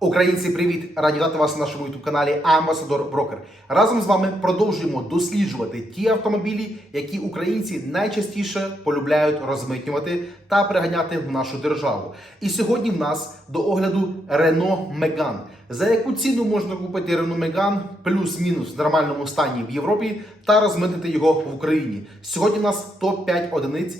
Українці, привіт! Раді вітати вас на нашому youtube каналі Амбасадор Брокер. Разом з вами продовжуємо досліджувати ті автомобілі, які українці найчастіше полюбляють розмитнювати та приганяти в нашу державу. І сьогодні в нас до огляду Renault Megane. За яку ціну можна купити Renault Megane плюс-мінус в нормальному стані в Європі та розмитнити його в Україні? Сьогодні в нас топ-5 одиниць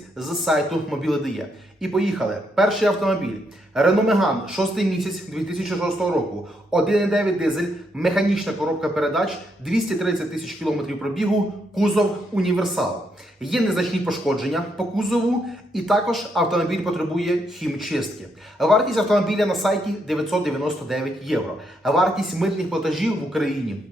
з сайту Mobile.de. І поїхали. Перший автомобіль. Renault Megane, 6 місяць 2006 року. 1,9 дизель, механічна коробка передач, 230 тисяч кілометрів пробігу, кузов універсал. Є незначні пошкодження по кузову, і також автомобіль потребує хімчистки. Вартість автомобіля на сайті 999 євро. Вартість митних платежів в Україні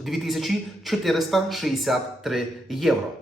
2463 євро.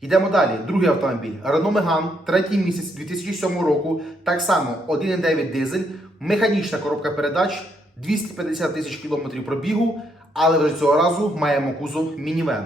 Йдемо далі. Другий автомобіль. Renault Megane, третій місяць 2007 року. Так само 1,9 дизель, механічна коробка передач, 250 тисяч кілометрів пробігу, але вже цього разу маємо кузов мінівен.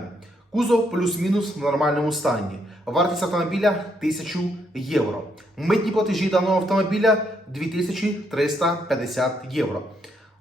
Кузов плюс-мінус в нормальному стані. Вартість автомобіля 1000 євро. Митні платежі даного автомобіля 2350 євро.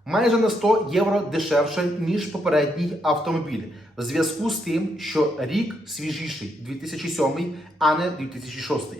Майже на 100 євро дешевше, ніж попередній автомобіль. В зв'язку з тим, що рік свіжіший 2007, а не 2006.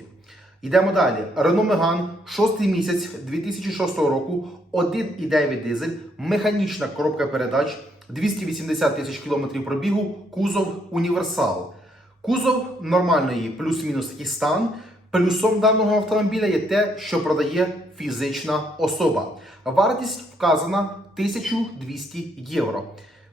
Йдемо далі. Renault Megane, 6 місяць 2006 року, 1,9 дизель, механічна коробка передач, 280 тисяч кілометрів пробігу, кузов універсал. Кузов нормальної плюс-мінус такий стан. Плюсом даного автомобіля є те, що продає фізична особа. Вартість вказана 1200 євро.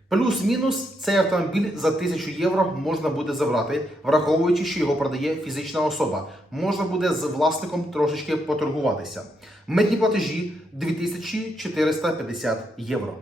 Плюс-мінус цей автомобіль за 1000 євро можна буде забрати, враховуючи, що його продає фізична особа. Можна буде з власником трошечки поторгуватися. Митні платежі 2450 євро.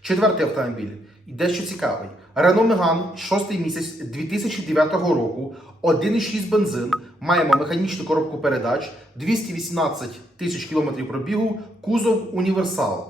Четвертий автомобіль. І дещо цікавий. Renault Megane, 6 місяць 2009 року, 1,6 бензин, маємо механічну коробку передач, 218 тисяч кілометрів пробігу, кузов універсал.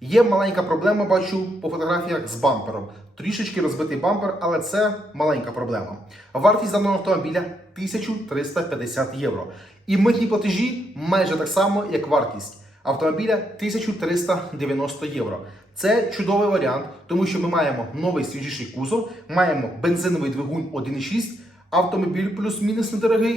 Є маленька проблема, бачу по фотографіях з бампером. Трішечки розбитий бампер, але це маленька проблема. Вартість даного автомобіля 1350 євро. І митні платежі майже так само, як вартість автомобіля 1390 євро. Це чудовий варіант, тому що ми маємо новий свіжіший кузов, маємо бензиновий двигун 1,6, автомобіль плюс-мінус недорогий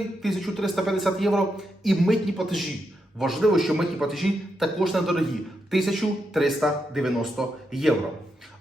1350 євро і митні платежі. Важливо, що митні платежі також недорогі 1390 євро.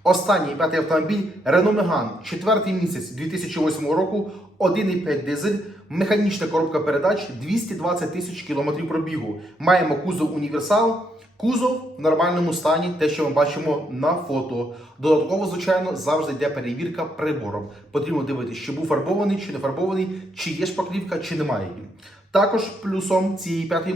Останній п'ятий автомобіль Renault Megane, четвертий місяць 2008 року, 1,5 дизель, механічна коробка передач, 220 тисяч кілометрів пробігу. Маємо кузов універсал, кузов в нормальному стані, те, що ми бачимо на фото. Додатково, звичайно, завжди йде перевірка прибором. Потрібно дивитися, чи був фарбований, чи не фарбований, чи є шпаклівка, чи немає її. Також плюсом цієї п'ятої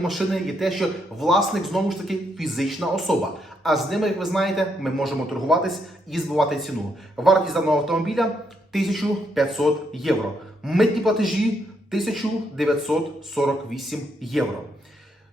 машини є те, що власник знову ж таки фізична особа. А з ними, як ви знаєте, ми можемо торгуватись і збивати ціну. Вартість даного автомобіля 1500 євро. Митні платежі 1948 євро.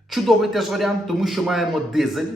Чудовий теж варіант, тому що маємо дизель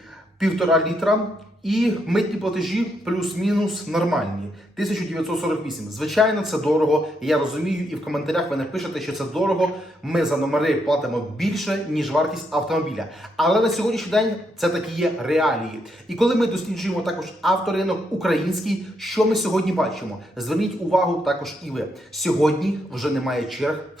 півтора літра і митні платежі плюс-мінус нормальні. 1948. Звичайно, це дорого. Я розумію, і в коментарях ви напишете, що це дорого. Ми за номери платимо більше, ніж вартість автомобіля. Але на сьогоднішній день це такі є реалії. І коли ми досліджуємо також авторинок український, що ми сьогодні бачимо? Зверніть увагу також і ви. Сьогодні вже немає черг в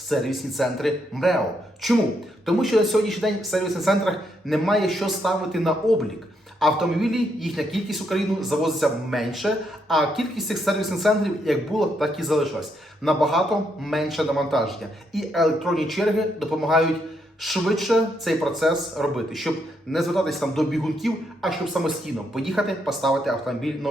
сервісні центри МРЕО. Чому? Тому що на сьогоднішній день в сервісних центрах немає що ставити на облік. Автомобілі, їхня кількість в Україну завозиться менше, а кількість цих сервісних центрів як було, так і залишилась. Набагато менше навантаження. І електронні черги допомагають швидше цей процес робити, щоб не звертатись там до бігунків, а щоб самостійно поїхати поставити автомобіль на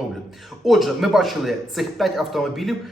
облік. Отже, ми бачили цих 5 автомобілів.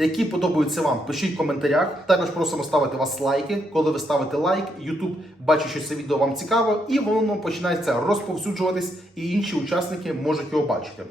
Які подобаються вам, пишіть в коментарях. Також просимо ставити вас лайки. Коли ви ставите лайк, YouTube бачить, що це відео вам цікаво, і воно починається розповсюджуватись, і інші учасники можуть його бачити.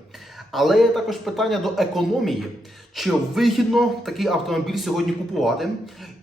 Але є також питання до економії: чи вигідно такий автомобіль сьогодні купувати?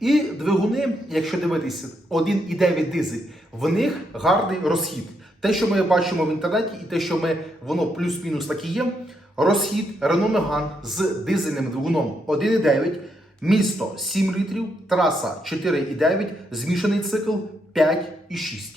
І двигуни, якщо дивитися, 1,9 дизель, в них гарний розхід. Те, що ми бачимо в інтернеті, і те, що ми воно плюс-мінус так і є. Розхід Renault Megane з дизельним двигуном 1,9, місто 7 літрів, траса 4,9, змішаний цикл 5,6.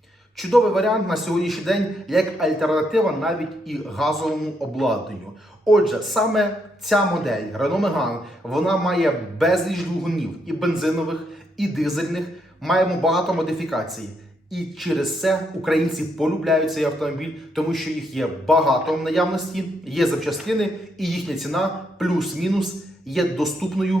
Чудовий варіант на сьогоднішній день як альтернатива навіть і газовому обладнанню. Отже, саме ця модель Renault Megane, вона має безліч двигунів і бензинових, і дизельних. Маємо багато модифікацій. І через це українці полюбляють цей автомобіль, тому що їх є багато в наявності, є запчастини, і їхня ціна плюс-мінус є доступною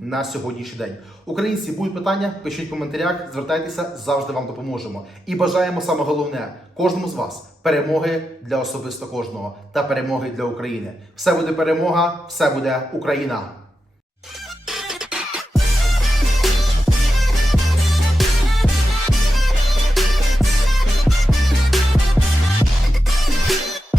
на сьогоднішній день. Українці будуть питання, пишіть в коментарях, звертайтеся, завжди вам допоможемо. І бажаємо саме головне кожному з вас перемоги для особисто кожного та перемоги для України. Все буде перемога, все буде Україна.